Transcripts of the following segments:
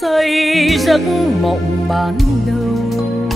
xây giấc mộng ban đầu.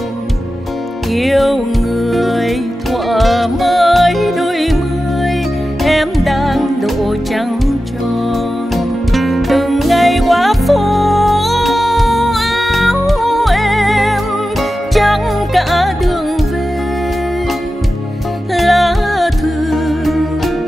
Yêu người, thuở mới đôi mươi, em đang độ trắng tròn. Từng ngày qua phố áo em, trắng cả đường về. Lá thư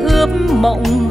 ướp mộng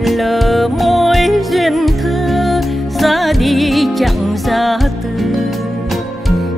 lờ môi duyên thơ, ra đi chẳng ra từ.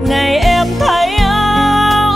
Ngày em thấy áo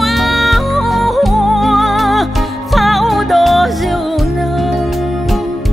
áo hoa, pháo đỏ rượu nồng.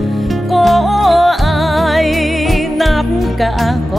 Có ai nát cả cõi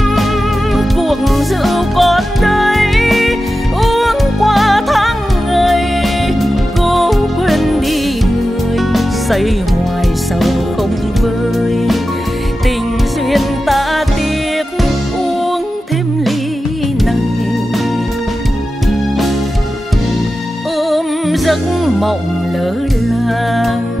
ở làng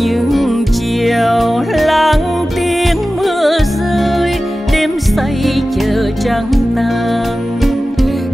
những chiều lắng tiếng mưa rơi, đêm say chờ trắng tàn.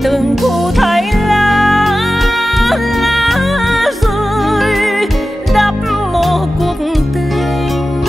Từng thu thấy lá lá rơi, đắp một cuộc tình.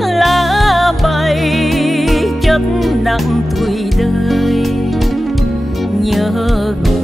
Lá bay chất nặng tuổi đời, nhớ người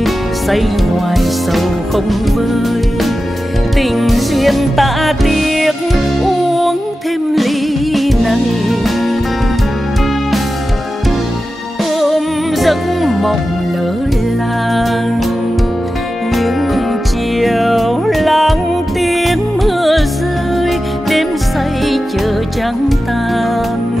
trắng tàn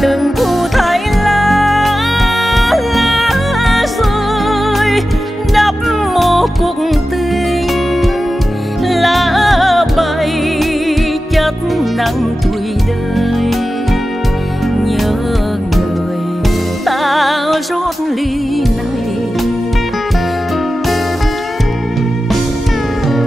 từng thu thái lá lá rơi, đắp một cuộc tình. Lá bay chất nặng tuổi đời. Nhớ người ta rót ly này.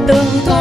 Từng thu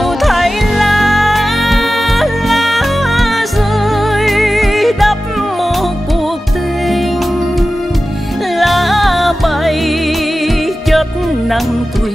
nắng tùy